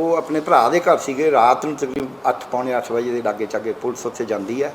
ਉਹ ਆਪਣੇ ਭਰਾ ਦੇ ਘਰ ਸੀਗੇ, ਰਾਤ ਨੂੰ ਤਕਰੀਬਨ 8 ਪੌਣੇ 8 ਵਜੇ ਦੇ ਲਾਗੇ ਚਾਗੇ ਪੁਲਿਸ ਉੱਥੇ ਜਾਂਦੀ ਹੈ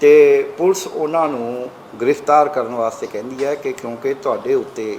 ਤੇ ਪੁਲਿਸ ਉਹਨਾਂ ਨੂੰ ਗ੍ਰਿਫਤਾਰ ਕਰਨ ਵਾਸਤੇ ਕਹਿੰਦੀ ਹੈ ਕਿ ਕਿਉਂਕਿ ਤੁਹਾਡੇ ਉੱਤੇ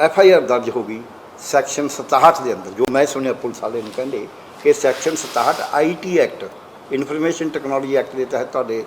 ਐਫ ਆਈ ਆਰ ਦਰਜ ਹੋ ਗਈ ਸੈਕਸ਼ਨ 67 ਦੇ ਅੰਦਰ, ਜੋ ਮੈਂ ਸੁਣਿਆ ਪੁਲਿਸ ਵਾਲੇ ਨੂੰ ਕਹਿੰਦੇ ਕਿ section 67 I T act, information technology act ਦੇ ਤਹਿਤ ਤੁਹਾਡੇ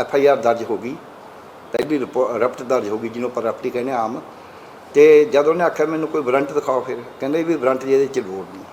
ਐਫ ਆਈ ਆਰ ਦਰਜ ਹੋ ਗਈ, ਪਹਿਲੀ ਰਪਟ ਦਰਜ ਹੋ ਗਈ, ਜਿਹਨੂੰ ਆਪਾਂ ਰਪਟੀ ਕਹਿੰਦੇ ਹਾਂ ਆਮ। ਤੇ ਜਦ ਉਹਨੇ ਆਖਿਆ, ਮੈਨੂੰ ਕੋਈ ਵਾਰੰਟ ਦਿਖਾਓ ਫਿਰ। ਕਹਿੰਦੇ ਵੀ ਵਾਰੰਟ ਦੀ ਇਹਦੇ ਚ ਲੋੜ ਨਹੀਂ।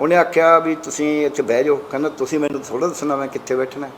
ਉਹਨੇ ਆਖਿਆ ਵੀ ਤੁਸੀਂ ਇੱਥੇ ਬਹਿ ਜਾਓ। ਕਹਿੰਦਾ, ਤੁਸੀਂ ਮੈਨੂੰ ਥੋੜਾ ਦੱਸਣਾ ਮੈਂ ਕਿੱਥੇ ਬੈਠਣਾ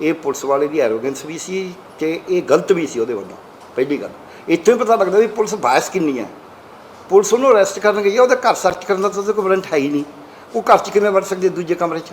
ਇਹ ਪੁਲਿਸ ਵਾਲੇ ਦੀ ਐਰੋਗੈਂਸ ਵੀ ਸੀ ਤੇ ਇਹ ਗਲਤ ਵੀ ਸੀ ਉਹਦੇ ਵੱਲੋਂ, ਪਹਿਲੀ ਗੱਲ। ਇੱਥੋਂ ਹੀ ਪਤਾ ਲੱਗਦਾ ਵੀ ਪੁਲਿਸ ਬਾਇਸ ਕਿੰਨੀ ਹੈ। ਪੁਲਿਸ ਉਹਨੂੰ ਅਰੈਸਟ ਕਰਨ ਗਈ ਹੈ ਉਹਦਾ ਘਰ ਸਰਚ ਕਰਨ ਦਾ ਤਾਂ ਉਹਦੇ ਕੋਲ ਵਾਰੰਟ ਹੈ ਹੀ ਨਹੀਂ। ਉਹ ਘਰ 'ਚ ਕਿਵੇਂ ਵੜ ਸਕਦੀ ਦੂਜੇ ਕਮਰੇ 'ਚ?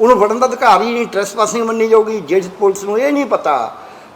ਉਹਨੂੰ ਵੜਨ ਦਾ ਅਧਿਕਾਰ ਹੀ ਨਹੀਂ ਟ੍ਰੈਸਪਾਸਿੰਗ ਮੰਨੀ ਜਾਊਗੀ। ਜਿਹੜੀ ਪੁਲਿਸ ਨੂੰ ਇਹ ਨਹੀਂ ਪਤਾ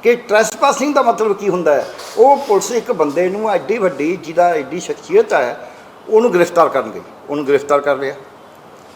ਕਿ ਟ੍ਰੈਸਪਾਸਿੰਗ ਦਾ ਮਤਲਬ ਕੀ ਹੁੰਦਾ ਹੈ? ਉਹ ਪੁਲਿਸ ਇੱਕ ਬੰਦੇ ਨੂੰ ਐਡੀ ਵੱਡੀ ਜਿਹਦਾ ਐਡੀ ਸ਼ਖਸੀਅਤ ਹੈ ਉਹਨੂੰ ਗ੍ਰਿਫਤਾਰ ਕਰਨ ਗਈ। ਉਹਨੂੰ ਗ੍ਰਿਫਤਾਰ ਕਰ ਲਿਆ।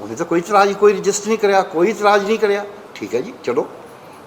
ਉਹਨੇ ਤਾਂ ਕੋਈ ਇਤਰਾਜ਼ ਕੋਈ ਰਜਿਸਟਰ ਨਹੀਂ ਕਰਿਆ ਕੋਈ ਇਤਰਾਜ਼ ਨਹੀਂ ਕਰਿਆ। ਠੀਕ ਹੈ ਜੀ ਚਲੋ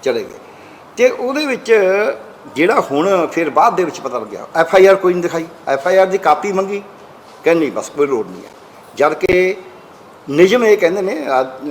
ਚਲੇ ਗਏ। ਤੇ ਉਹਦੇ ਵਿੱਚ ਜਿਹੜਾ ਹੁਣ ਫਿਰ ਬਾਅਦ ਦੇ ਵਿੱਚ ਪਤਾ ਲੱਗਿਆ ਐਫ ਆਈ ਆਰ ਕੋਈ ਨਹੀਂ ਦਿਖਾਈ। ਐਫ ਆਈ ਆਰ ਦੀ ਕਾਪੀ ਮੰਗੀ ਕਹਿੰਦੀ ਬਸ ਕੋਈ ਲੋੜ ਨਹੀਂ ਹੈ। ਜਦ ਕਿ ਨਿਯਮ ਇਹ ਕਹਿੰਦੇ ਨੇ ਅੱਜ,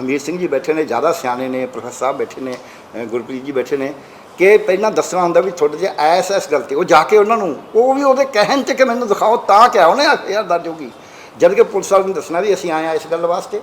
ਹਮੀਰ ਸਿੰਘ ਜੀ ਬੈਠੇ ਨੇ ਜ਼ਿਆਦਾ ਸਿਆਣੇ ਨੇ ਪ੍ਰੋਫੈਸਰ ਸਾਹਿਬ ਬੈਠੇ ਨੇ ਗੁਰਪ੍ਰੀਤ ਜੀ ਬੈਠੇ ਨੇ। ਕਿ ਪਹਿਲਾਂ ਦੱਸਣਾ ਹੁੰਦਾ ਵੀ ਤੁਹਾਡੇ 'ਚ ਐਸ ਐਸ ਗਲਤੀ, ਉਹ ਜਾ ਕੇ ਉਹਨਾਂ ਨੂੰ, ਉਹ ਵੀ ਉਹਦੇ ਕਹਿਣ 'ਚ ਕਿ ਮੈਨੂੰ ਦਿਖਾਓ ਤਾਂ ਕਿਹਾ ਉਹਨੇ ਯਾਰ ਦਰਜ ਹੋਗੀ ਜਦ ਕਿ ਪੁਲਿਸ ਵਾਲੇ ਨੂੰ ਦੱਸਣਾ ਵੀ ਅਸੀਂ ਆਏ ਆ ਇਸ ਗੱਲ ਵਾਸਤੇ।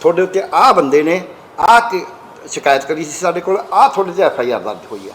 ਤੁਹਾਡੇ ਉੱਤੇ ਆਹ ਬੰਦੇ ਨੇ ਆਹ ਕਿ ਸ਼ਿਕਾਇਤ ਕਰੀ ਸੀ ਸਾਡੇ ਕੋਲ, ਆਹ ਤੁਹਾਡੇ 'ਤੇ ਐਫ ਆਈ ਆਰ ਦਰਜ ਹੋਈ ਆ।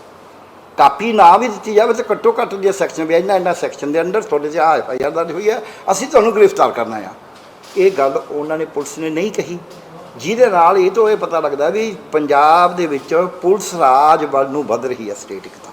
ਕਾਪੀ ਨਾ ਵੀ ਦਿੱਤੀ ਜਾਵੇ ਤਾਂ ਘੱਟੋ ਘੱਟ ਜੇ ਸੈਕਸ਼ਨ ਵੀ ਇੰਨਾ ਇੰਨਾ ਸੈਕਸ਼ਨ ਦੇ ਅੰਦਰ ਤੁਹਾਡੇ 'ਤੇ ਆਹ ਐਫ ਆਈ ਆਰ ਦਰਜ ਹੋਈ ਆ, ਅਸੀਂ ਤੁਹਾਨੂੰ ਗ੍ਰਿਫਤਾਰ ਕਰਨਾ ਆ। ਇਹ ਗੱਲ ਉਹਨਾਂ ਨੇ ਪੁਲਿਸ ਨੇ ਨਹੀਂ ਕਹੀ। ਜਿਹਦੇ ਨਾਲ ਇਹ ਤੋਂ ਇਹ ਪਤਾ ਲੱਗਦਾ ਵੀ ਪੰਜਾਬ ਦੇ ਵਿੱਚ ਪੁਲਿਸ ਰਾਜ ਵੱਲ ਨੂੰ ਵੱਧ ਰਹੀ ਹੈ ਸਟੇਟ ਇੱਕ ਤਾਂ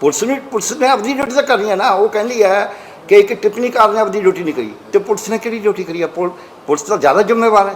ਪੁਲਿਸ ਨੇ ਪੁਲਿਸ ਨੇ ਆਪਣੀ ਡਿਊਟੀ ਤਾਂ ਕਰਨੀ ਹੈ ਨਾ, ਉਹ ਕਹਿੰਦੀ ਹੈ ਕਿ ਇੱਕ ਟਿੱਪਣੀਕਾਰ ਨੇ ਆਪਣੀ ਡਿਊਟੀ ਨਹੀਂ ਕਰੀ। ਤੇ ਪੁਲਿਸ ਨੇ ਕਿਹੜੀ ਡਿਊਟੀ ਕਰੀ ਹੈ? ਪੁਲ- ਪੁਲਿਸ ਤਾਂ ਜ਼ਿਆਦਾ ਜ਼ਿੰਮੇਵਾਰ ਹੈ।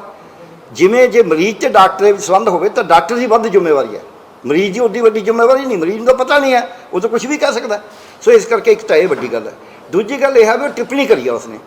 ਜਿਵੇਂ ਜੇ ਮਰੀਜ਼ ਤੇ ਡਾਕਟਰ ਦੇ ਸੰਬੰਧ ਹੋਵੇ ਤਾਂ ਡਾਕਟਰ ਦੀ ਵੱਧ ਜ਼ਿੰਮੇਵਾਰੀ ਹੈ। ਮਰੀਜ਼ ਦੀ ਉੱਡੀ ਵੱਡੀ ਜ਼ਿੰਮੇਵਾਰੀ ਨਹੀਂ, ਮਰੀਜ਼ ਨੂੰ ਤਾਂ ਪਤਾ ਨਹੀਂ ਹੈ, ਉਹ ਤਾਂ ਕੁਝ ਵੀ ਕਹਿ ਸਕਦਾ। ਸੋ ਇਸ ਕਰਕੇ ਇੱਕ ਤਾਂ ਇਹ ਵੱਡੀ ਗੱਲ ਹੈ। ਦੂਜੀ ਗੱਲ ਇਹ ਹੈ ਵੀ ਉਹ ਟਿੱਪਣੀ ਕਰੀ ਹੈ ਉਸਨੇ।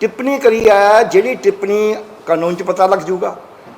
ਟਿੱਪਣੀ ਕਰੀ ਹੈ, ਜਿਹੜੀ ਟਿੱਪਣੀ ਕਾਨੂੰਨ 'ਚ ਪਤਾ ਲੱਗ ਜਾਊਗਾ।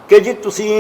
ਕਿ ਜੀ ਤੁਸੀਂ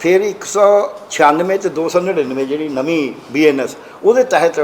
ਫਿਰ 196 ਤੇ 299 ਜਿਹੜੀ ਨਵੀਂ ਬੀਐਨਐਸ ਉਹਦੇ ਤਹਿਤ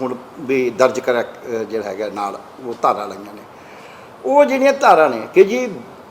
ਹੁਣ ਵੀ ਦਰਜ ਕਰ ਜਿਹੜਾ ਹੈਗਾ ਨਾਲ, ਉਹ ਧਾਰਾ ਲਾਈਆਂ ਨੇ। ਉਹ ਜਿਹੜੀਆਂ ਧਾਰਾ ਨੇ ਕਿ ਜੀ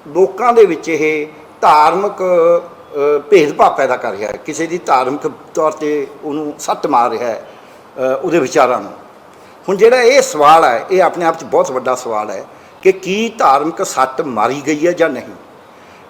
ਲੋਕਾਂ ਦੇ ਵਿੱਚ ਇਹ ਧਾਰਮਿਕ ਭੇਦਭਾਵ ਪੈਦਾ ਕਰ ਰਿਹਾ ਹੈ। ਕਿਸੇ ਦੀ ਧਾਰਮਿਕ ਤੌਰ ਤੇ ਉਹਨੂੰ ਸੱਟ ਮਾਰ ਰਿਹਾ ਹੈ ਉਹਦੇ ਵਿਚਾਰਾਂ ਨੂੰ। ਹੁਣ ਜਿਹੜਾ ਇਹ ਸਵਾਲ ਹੈ, ਇਹ ਆਪਣੇ ਆਪ 'ਚ ਬਹੁਤ ਵੱਡਾ ਸਵਾਲ ਹੈ ਕਿ ਕੀ ਧਾਰਮਿਕ ਸੱਟ ਮਾਰੀ ਗਈ ਹੈ ਜਾਂ ਨਹੀਂ?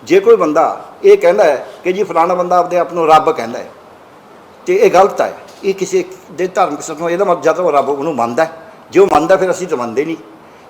ਜੇ ਕੋਈ ਬੰਦਾ ਇਹ ਕਹਿੰਦਾ ਹੈ ਕਿ ਜੀ ਫਲਾਣਾ ਬੰਦਾ ਆਪਦੇ ਆਪ ਨੂੰ ਰੱਬ ਕਹਿੰਦਾ ਹੈ, ਤੇ ਇਹ ਗਲਤ ਹੈ। ਇਹ ਕਿਸੇ ਦੇ ਧਾਰਮਿਕ ਸੱਟ ਨੂੰ ਇਹਦਾ ਮਤਲਬ ਜਾਂ ਉਹ ਰੱਬ ਉਹਨੂੰ ਮੰਨਦਾ ਜੇ ਉਹ ਮੰਨਦਾ ਫਿਰ ਅਸੀਂ ਤਾਂ ਮੰਨਦੇ ਨਹੀਂ।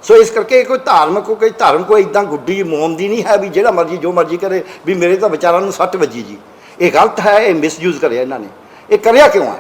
ਸੋ ਇਸ ਕਰਕੇ ਇਹ ਕੋਈ ਧਾਰਮਿਕ ਕੋਈ ਧਰਮ ਕੋਈ ਇਦਾਂ ਗੁੱਡੀ ਮੋਮ ਦੀ ਨਹੀਂ ਹੈ ਵੀ ਜਿਹੜਾ ਮਰਜ਼ੀ ਜੋ ਮਰਜ਼ੀ ਕਰੇ ਵੀ ਮੇਰੇ ਤਾਂ ਵਿਚਾਰਾਂ ਨੂੰ ਸੱਟ ਵੱਜੀ ਜੀ। ਇਹ ਗਲਤ ਹੈ, ਇਹ ਮਿਸਯੂਜ਼ ਕਰਿਆ ਇਹਨਾਂ ਨੇ। ਇਹ ਕਰਿਆ ਕਿਉਂ ਹੈ?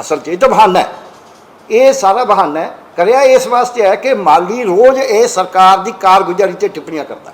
ਅਸਲ 'ਚ ਇਹ ਤਾਂ ਬਹਾਨਾ ਹੈ। ਇਹ ਸਾਰਾ ਬਹਾਨਾ ਹੈ। ਕਰਿਆ ਇਸ ਵਾਸਤੇ ਹੈ ਕਿ ਮਾਲੀ ਰੋਜ਼ ਇਹ ਸਰਕਾਰ ਦੀ ਕਾਰਗੁਜ਼ਾਰੀ ਤੇ ਟਿੱਪਣੀਆਂ ਕਰਦਾ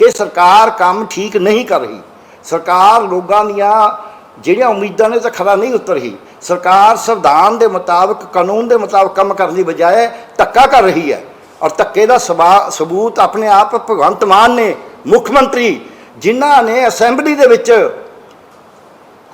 ਕਿ ਸਰਕਾਰ ਕੰਮ ਠੀਕ ਨਹੀਂ ਕਰ ਰਹੀ। ਸਰਕਾਰ ਲੋਕਾਂ ਦੀਆਂ ਜਿਹੜੀਆਂ ਉਮੀਦਾਂ ਨੇ ਤਾਂ ਖਰਾ ਨਹੀਂ ਉਤਰ ਰਹੀ। ਸਰਕਾਰ ਸੰਵਿਧਾਨ ਦੇ ਮੁਤਾਬਕ, ਕਾਨੂੰਨ ਦੇ ਮੁਤਾਬਕ ਕੰਮ ਕਰਨ ਦੀ ਬਜਾਏ ਧੱਕਾ ਕਰ ਰਹੀ ਹੈ। ਔਰ ਧੱਕੇ ਦਾ ਸਬਾ- ਸਬੂਤ ਆਪਣੇ ਆਪ ਭਗਵੰਤ ਮਾਨ ਨੇ, ਮੁੱਖ ਮੰਤਰੀ, ਜਿਨ੍ਹਾਂ ਨੇ ਅਸੈਂਬਲੀ ਦੇ ਵਿੱਚ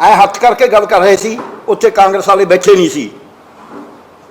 ਐ ਹੱਥ ਕਰਕੇ ਗੱਲ ਕਰ ਰਹੇ ਸੀ, ਉੱਥੇ ਕਾਂਗਰਸ ਵਾਲੇ ਬੈਠੇ ਨਹੀਂ ਸੀ।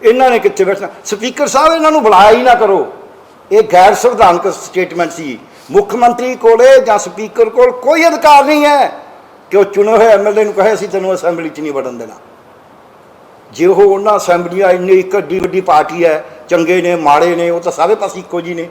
ਇਹਨਾਂ ਨੇ ਕਿੱਥੇ ਬੈਠਣਾ? ਸਪੀਕਰ ਸਾਹਿਬ ਇਹਨਾਂ ਨੂੰ ਬੁਲਾਇਆ ਹੀ ਨਾ ਕਰੋ। ਇਹ ਗੈਰ ਸੰਵਿਧਾਨਕ ਸਟੇਟਮੈਂਟ ਸੀ। ਮੁੱਖ ਮੰਤਰੀ ਕੋਲੇ ਜਾਂ ਸਪੀਕਰ ਕੋਲ ਕੋਈ ਅਧਿਕਾਰ ਨਹੀਂ ਹੈ ਕਿ ਉਹ ਚੁਣੇ ਹੋਏ ਐਮਐਲਏ ਨੂੰ ਕਹੇ, ਅਸੀਂ ਤੈਨੂੰ ਅਸੈਂਬਲੀ 'ਚ ਨਹੀਂ ਵੜਨ ਦੇਣਾ। ਜੇ ਉਹ ਉਹਨਾਂ ਅਸੈਂਬਲੀਆਂ ਇੰਨੀ ਇੱਕ ਏਡੀ ਵੱਡੀ ਪਾਰਟੀ ਹੈ, ਚੰਗੇ ਨੇ, ਮਾੜੇ ਨੇ, ਉਹ ਤਾਂ ਸਾਰੇ ਪਾਸੇ ਇੱਕੋ ਜੀ ਨੇ।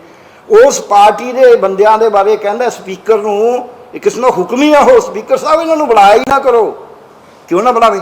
ਉਸ ਪਾਰਟੀ ਦੇ ਬੰਦਿਆਂ ਦੇ ਬਾਰੇ ਕਹਿੰਦਾ ਸਪੀਕਰ ਨੂੰ ਇਹ ਕਿਸ ਨੂੰ ਹੁਕਮ ਹੀ ਆ ਉਹ, ਸਪੀਕਰ ਸਾਹਿਬ ਇਹਨਾਂ ਨੂੰ ਬੁਲਾਇਆ ਹੀ ਨਾ ਕਰੋ। ਕਿਉਂ ਨਾ ਬੁਲਾਵੇ?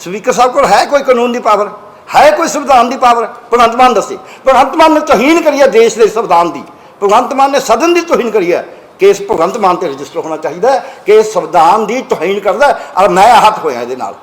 ਸਪੀਕਰ ਸਾਹਿਬ ਕੋਲ ਹੈ ਕੋਈ ਕਾਨੂੰਨ ਦੀ ਪਾਵਰ? ਹੈ ਕੋਈ ਸੰਵਿਧਾਨ ਦੀ ਪਾਵਰ? ਭਗਵੰਤ ਮਾਨ ਦੱਸੇ। ਭਗਵੰਤ ਮਾਨ ਨੇ ਤਹੀਨ ਕਰੀ ਦੇਸ਼ ਦੇ ਸੰਵਿਧਾਨ ਦੀ। ਭਗਵੰਤ ਮਾਨ ਨੇ ਸਦਨ ਦੀ ਤੋਹੀਨ ਕਰੀ ਹੈ ਕਿ ਇਸ ਭਗਵੰਤ ਮਾਨ ਤੇ ਰਜਿਸਟਰ ਹੋਣਾ ਚਾਹੀਦਾ ਕਿ ਇਹ ਸੰਵਿਧਾਨ ਦੀ ਤੋਹੀਨ ਕਰਦਾ ਔਰ ਮੈਂ ਹੱਥ ਹੋਇਆ ਇਹਦੇ ਨਾਲ,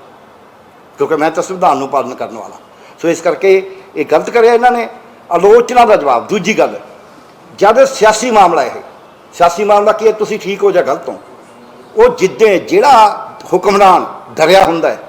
ਕਿਉਂਕਿ ਮੈਂ ਤਾਂ ਸੰਵਿਧਾਨ ਨੂੰ ਪਾਲਣ ਕਰਨ ਵਾਲਾ। ਸੋ ਇਸ ਕਰਕੇ ਇਹ ਗਲਤ ਕਰਿਆ ਇਹਨਾਂ ਨੇ। ਆਲੋਚਨਾ ਦਾ ਜਵਾਬ, ਦੂਜੀ ਗੱਲ, ਜਦ ਸਿਆਸੀ ਮਾਮਲਾ ਇਹ, ਸਿਆਸੀ ਮਾਮਲਾ ਕੀ ਹੈ? ਤੁਸੀਂ ਠੀਕ ਹੋ ਜਾਂ ਗਲਤ ਹੋ? ਉਹ ਜਿੱਦੇ ਜਿਹੜਾ ਹੁਕਮਰਾਨ ਡਰਿਆ ਹੁੰਦਾ ਹੈ,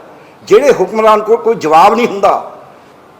ਜਿਹੜੇ ਹੁਕਮਰਾਨ ਕੋਲ ਕੋਈ ਜਵਾਬ ਨਹੀਂ ਹੁੰਦਾ,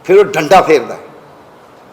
ਫਿਰ ਉਹ ਡੰਡਾ ਫੇਰਦਾ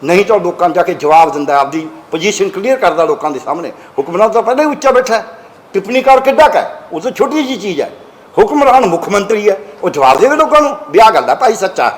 ਨਹੀਂ ਤਾਂ ਉਹ ਲੋਕਾਂ ਜਾ ਕੇ ਜਵਾਬ ਦਿੰਦਾ ਆਪਦੀ ਪੋਜੀਸ਼ਨ ਕਲੀਅਰ ਕਰਦਾ ਲੋਕਾਂ ਦੇ ਸਾਹਮਣੇ। ਹੁਕਮਰਾਨ ਤਾਂ ਪਹਿਲਾਂ ਹੀ ਉੱਚਾ ਬੈਠਾ ਹੈ। ਟਿੱਪਣੀਕਾਰ ਕਿੱਡਾ ਕੁ ਉਹ ਤਾਂ ਛੋਟੀ ਜਿਹੀ ਚੀਜ਼ ਹੈ। ਹੁਕਮਰਾਨ ਮੁੱਖ ਮੰਤਰੀ ਹੈ। ਉਹ ਜਵਾਬ ਦੇਵੇ ਲੋਕਾਂ ਨੂੰ ਵੀ ਆਹ ਗੱਲ ਹੈ ਭਾਈ ਸੱਚਾ ਹੈ।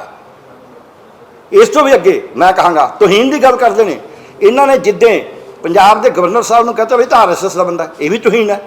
ਇਸ ਤੋਂ ਵੀ ਅੱਗੇ ਮੈਂ ਕਹਾਂਗਾ, ਤੋਹੀਨ ਦੀ ਗੱਲ ਕਰਦੇ ਨੇ। ਇਹਨਾਂ ਨੇ ਜਿੱਦਾਂ ਪੰਜਾਬ ਦੇ ਗਵਰਨਰ ਸਾਹਿਬ ਨੂੰ ਕਹਤਾ ਵੀ ਤਾਂ ਆਰਐਸਐਸ ਦਾ ਬੰਦਾ ਇਹ ਵੀ ਤੋਹੀਨ ਹੈ।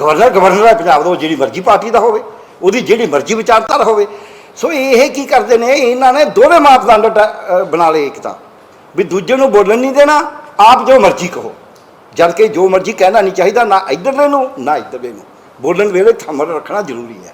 ਗਵਰਨਰ ਗਵਰਨਰ ਹੈ ਪੰਜਾਬ ਦਾ ਜਿਹੜੀ ਮਰਜ਼ੀ ਪਾਰਟੀ ਦਾ ਹੋਵੇ, ਉਹਦੀ ਜਿਹੜੀ ਮਰਜ਼ੀ ਵਿਚਾਰਧਾਰਾ ਹੋਵੇ। ਸੋ ਇਹ ਕੀ ਕਰਦੇ ਨੇ, ਇਹਨਾਂ ਨੇ ਦੋਵੇਂ ਮਾਪਦੰਡ ਟ- ਬਣਾ ਲਏ ਇੱਕ ਤਾਂ। ਵੀ ਦੂਜੇ ਨੂੰ ਬੋਲਣ ਨਹੀਂ ਦੇਣਾ ਆਪ ਜੋ ਮਰਜ਼ੀ ਕਹੋ। ਜਦ ਕਿ ਜੋ ਮਰਜ਼ੀ ਕਹਿਣਾ ਨਹੀਂ ਚਾਹੀਦਾ, ਨਾ ਇੱਧਰਲੇ ਨੂੰ, ਨਾ ਇੱਧਰਲੇ ਨੂੰ। ਬੋਲਣ ਵੇਲੇ ਥੰਮਰ ਰੱਖਣਾ ਜ਼ਰੂਰੀ ਹੈ।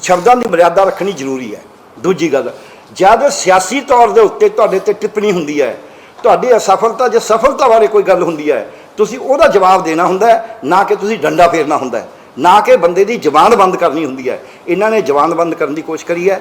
ਸ਼ਬਦਾਂ ਦੀ ਮਰਿਆਦਾ ਰੱਖਣੀ ਜ਼ਰੂਰੀ ਹੈ। ਦੂਜੀ ਗੱਲ, ਜਦ ਸਿਆਸੀ ਤੌਰ ਦੇ ਉੱਤੇ ਤੁਹਾਡੇ ਤੇ ਟਿੱਪਣੀ ਹੁੰਦੀ ਹੈ, ਤੁਹਾਡੀ ਅਸਫਲਤਾ ਜਾਂ ਸਫਲਤਾ ਬਾਰੇ ਕੋਈ ਗੱਲ ਹੁੰਦੀ ਹੈ, ਤੁਸੀਂ ਉਹਦਾ ਜਵਾਬ ਦੇਣਾ ਹੁੰਦਾ ਨਾ ਕਿ ਤੁਸੀਂ ਡੰਡਾ ਫੇਰਨਾ ਹੁੰਦਾ ਹੈ। ਨਾ ਕਿ ਬੰਦੇ ਦੀ ਜ਼ਬਾਨ ਬੰਦ ਕਰਨੀ ਹੁੰਦੀ ਹੈ। ਇਹਨਾਂ ਨੇ ਜ਼ਬਾਨ ਬੰਦ ਕਰਨ ਦੀ ਕੋਸ਼ਿਸ਼ ਕਰੀ ਹੈ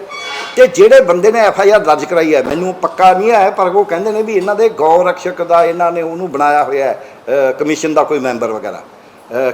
ਤੇ ਜਿਹੜੇ ਬੰਦੇ ਨੇ ਐਫ ਆਈ ਆਰ ਦਰਜ ਕਰਾਈ ਹੈ, ਮੈਨੂੰ ਪੱਕਾ ਨਹੀਂ ਹੈ, ਪਰ ਉਹ ਕਹਿੰਦੇ ਨੇ ਵੀ ਇਹਨਾਂ ਦੇ ਗੌ ਰਕਸ਼ਕ ਦਾ ਇਹਨਾਂ ਨੇ ਉਹਨੂੰ ਬਣਾਇਆ ਹੋਇਆ ਹੈ ਕਮਿਸ਼ਨ ਦਾ ਕੋਈ ਮੈਂਬਰ ਵਗੈਰਾ।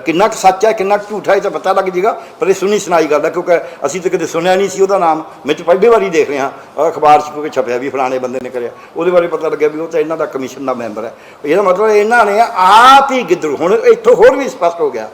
ਕਿੰਨਾ ਕੁ ਸੱਚ ਹੈ, ਕਿੰਨਾ ਕੁ ਝੂਠ ਹੈ, ਇਹ ਤਾਂ ਪਤਾ ਲੱਗ ਜੇਗਾ, ਪਰ ਇਹ ਸੁਣੀ ਸੁਣਾਈ ਗੱਲ ਹੈ, ਕਿਉਂਕਿ ਅਸੀਂ ਤਾਂ ਕਦੇ ਸੁਣਿਆ ਨਹੀਂ ਸੀ ਉਹਦਾ ਨਾਮ। ਮੈਂ ਤਾਂ ਪਹਿਲੀ ਵਾਰੀ ਦੇਖ ਰਿਹਾ, ਅਖਬਾਰ 'ਚ ਕਿਉਂਕਿ ਛਪਿਆ ਵੀ ਫਲਾਣੇ ਬੰਦੇ ਨੇ ਕਰਿਆ। ਉਹਦੇ ਬਾਰੇ ਪਤਾ ਲੱਗਿਆ ਵੀ ਉਹ ਤਾਂ ਇਹਨਾਂ ਦਾ ਕਮਿਸ਼ਨ ਦਾ ਮੈਂਬਰ ਹੈ। ਇਹਦਾ ਮਤਲਬ ਇਹਨਾਂ ਨੇ ਆਪ ਹੀ ਗਿੱਦੜੂ, ਹੁਣ ਇੱਥੋਂ ਹੋਰ ਵੀ ਸਪਸ਼ਟ ਹੋ ਗਿਆ।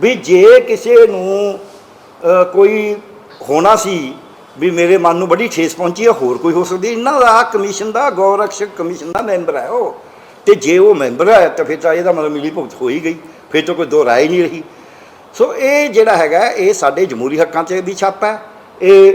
ਵੀ ਜੇ ਕਿਸੇ ਨੂੰ ਕੋਈ ਹੋਣਾ ਸੀ ਵੀ ਮੇਰੇ ਮਨ ਨੂੰ ਬੜੀ ਠੇਸ ਪਹੁੰਚੀ ਹੈ, ਹੋਰ ਕੋਈ ਹੋ ਸਕਦੀ ਇਹਨਾਂ ਦਾ ਕਮਿਸ਼ਨ ਦਾ, ਗੌਰਕਸ਼ਕ ਕਮਿਸ਼ਨ ਦਾ ਮੈਂਬਰ ਹੈ ਉਹ। ਤੇ ਜੇ ਉਹ ਮੈਂਬਰ ਹੈ, ਤਾਂ ਫਿਰ ਤਾਂ ਇਹਦਾ ਮਤਲਬ ਮਿਲੀ ਭੁਗਤ ਹੋ ਹੀ ਗਈ। ਫਿਰ ਤਾਂ ਕੋਈ ਦੋ ਰਾਏ ਨਹੀਂ ਰਹੀ। ਸੋ ਇਹ ਜਿਹੜਾ ਹੈਗਾ, ਇਹ ਸਾਡੇ ਜਮਹੂਰੀ ਹੱਕਾਂ 'ਤੇ ਵੀ ਛਾਪਾ ਹੈ। ਇਹ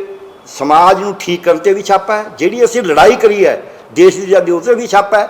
ਸਮਾਜ ਨੂੰ ਠੀਕ ਕਰਨ 'ਤੇ ਵੀ ਛਾਪਾ ਹੈ। ਜਿਹੜੀ ਅਸੀਂ ਲੜਾਈ ਕਰੀ ਹੈ, ਦੇਸ਼ ਦੀ ਆਜ਼ਾਦੀ ਉਹ 'ਤੇ ਵੀ ਛਾਪਾ ਹੈ।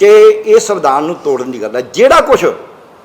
ਤੇ ਇਹ ਸੰਵਿਧਾਨ ਨੂੰ ਤੋੜਨ ਦੀ ਗੱਲ ਹੈ। ਜਿਹੜਾ ਕੁਝ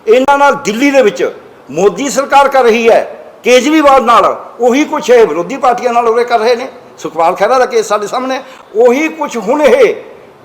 ਇਹਨਾਂ ਨਾਲ ਦਿੱਲੀ ਦੇ ਵਿੱਚ ਮੋਦੀ ਸਰਕਾਰ ਕਰ ਰਹੀ ਹੈ, ਕੇਜਰੀਵਾਲ ਨਾਲ ਉਹੀ ਕੁਝ ਇਹ ਵਿਰੋਧੀ ਪਾਰਟੀਆਂ ਨਾਲ ਉਰੇ ਕਰ ਰਹੇ ਨੇ, ਸੁਖਪਾਲ ਖਹਿਰਾ ਦਾ ਕੇਸ ਸਾਡੇ ਸਾਹਮਣੇ, ਉਹੀ ਕੁਝ ਹੁਣ ਇਹ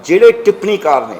ਜਿਹੜੇ ਟਿੱਪਣੀਕਾਰ ਨੇ,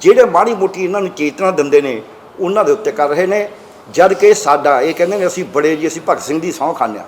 ਜਿਹੜੇ ਮਾੜੀ ਮੋਟੀ ਇਹਨਾਂ ਨੂੰ ਚੇਤਨਾ ਦਿੰਦੇ ਨੇ, ਉਹਨਾਂ ਦੇ ਉੱਤੇ ਕਰ ਰਹੇ ਨੇ, ਜਦ ਕਿ ਸਾਡਾ ਇਹ ਕਹਿੰਦੇ ਨੇ ਅਸੀਂ ਬੜੇ ਜੀ, ਅਸੀਂ ਭਗਤ ਸਿੰਘ ਦੀ ਸਹੁੰ ਖਾਂਦੇ ਹਾਂ।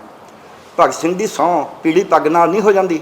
ਭਗਤ ਸਿੰਘ ਦੀ ਸਹੁੰ ਪੀੜੀ ਪੱਗ ਨਾਲ ਨਹੀਂ ਹੋ ਜਾਂਦੀ।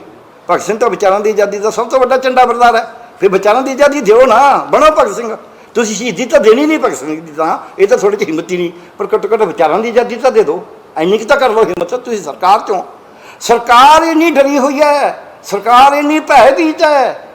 ਭਗਤ ਸਿੰਘ ਤਾਂ ਵਿਚਾਰਾਂ ਦੀ ਆਜ਼ਾਦੀ ਦਾ ਸਭ ਤੋਂ ਵੱਡਾ ਝੰਡਾ ਬਰਦਾਰ ਹੈ। ਫਿਰ ਵਿਚਾਰਾਂ ਦੀ ਆਜ਼ਾਦੀ ਦਿਓ ਨਾ, ਬਣੋ ਭਗਤ ਸਿੰਘ। ਤੁਸੀਂ ਸ਼ਹੀਦੀ ਤਾਂ ਦੇਣੀ ਨਹੀਂ ਭਗਤ ਸਿੰਘ ਦੀ ਤਾਂ, ਇਹ ਤਾਂ ਥੋੜੀ ਜਿਹੀ ਹਿੰਮਤ ਹੀ ਨਹੀਂ। ਪਰ ਘੱਟੋ ਘੱਟ ਵਿਚਾਰਾਂ ਦੀ ਆਜ਼ਾਦੀ ਤਾਂ ਦੇ ਦਿਓ। ਇੰਨੀ ਕੁ ਤਾਂ ਕਰ ਲਓ ਹਿੰਮਤ, ਤੁਸੀਂ ਸਰਕਾਰ ਚੋਂ। ਸਰਕਾਰ ਇੰਨੀ ਡਰੀ ਹੋਈ ਹੈ ਸਰਕਾਰ ਇੰਨੀ ਭੈਭੀਤ ਹੈ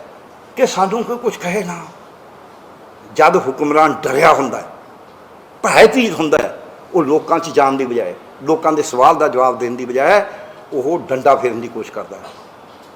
ਕਿ ਸਾਨੂੰ ਕੋਈ ਕੁਝ ਕਹੇ ਨਾ। ਜਦ ਹੁਕਮਰਾਨ ਡਰਿਆ ਹੁੰਦਾ ਹੈ ਭੈਭੀਤ ਹੁੰਦਾ ਹੈ ਉਹ ਲੋਕਾਂ 'ਚ ਜਾਣ ਦੀ ਬਜਾਏ, ਲੋਕਾਂ ਦੇ ਸਵਾਲ ਦਾ ਜਵਾਬ ਦੇਣ ਦੀ ਬਜਾਏ ਉਹ ਡੰਡਾ ਫੇਰਨ ਦੀ ਕੋਸ਼ਿਸ਼ ਕਰਦਾ ਹੈ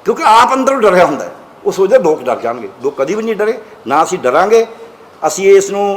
ਕਿਉਂਕਿ ਆਪ ਅੰਦਰੋਂ ਡਰਿਆ ਹੁੰਦਾ ਉਹ ਸੋਚਦਾ ਲੋਕ ਡਰ ਜਾਣਗੇ। ਲੋਕ ਕਦੀ ਵੀ ਨਹੀਂ ਡਰੇ, ਨਾ ਅਸੀਂ ਡਰਾਂਗੇ। ਅਸੀਂ ਇਸ ਨੂੰ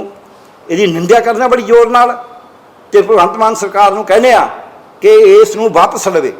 ਇਹਦੀ ਨਿੰਦਿਆ ਕਰਨਾ ਬੜੀ ਜ਼ੋਰ ਨਾਲ ਤੇ ਭਗਵੰਤ ਮਾਨ ਸਰਕਾਰ ਨੂੰ ਕਹਿੰਦੇ ਆ ਕਿ ਇਸ ਨੂੰ ਵਾਪਸ ਲਵੇ।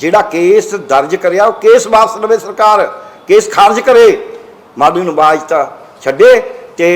ਜਿਹੜਾ ਕੇਸ ਦਰਜ ਕਰਿਆ, ਉਹ ਕੇਸ ਵਾਪਸ ਲਵੇ ਸਰਕਾਰ, ਕੇਸ ਖਾਰਜ ਕਰੇ। ਮਾਧੂ ਨਵਾਜ਼ ਤਾਂ ਛੱਡੇ ਤੇ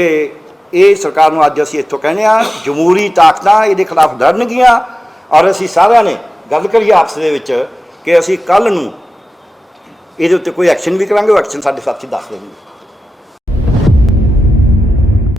ਇਹ ਸਰਕਾਰ ਨੂੰ ਅੱਜ ਅਸੀਂ ਇੱਥੋਂ ਕਹਿੰਦੇ ਆ, ਜਮਹੂਰੀ ਤਾਕਤਾਂ ਇਹਦੇ ਖਿਲਾਫ ਲੜਨਗੀਆਂ ਔਰ ਅਸੀਂ ਸਾਰਿਆਂ ਨੇ ਗੱਲ ਕਰੀਏ ਆਪਸ ਦੇ ਵਿੱਚ ਕਿ ਅਸੀਂ ਕੱਲ ਨੂੰ ਇਹਦੇ ਉੱਤੇ ਕੋਈ ਐਕਸ਼ਨ ਵੀ ਕਰਾਂਗੇ, ਉਹ ਐਕਸ਼ਨ ਸਾਡੇ ਸਾਥੀ ਦੱਸ ਦੇਣਗੇ।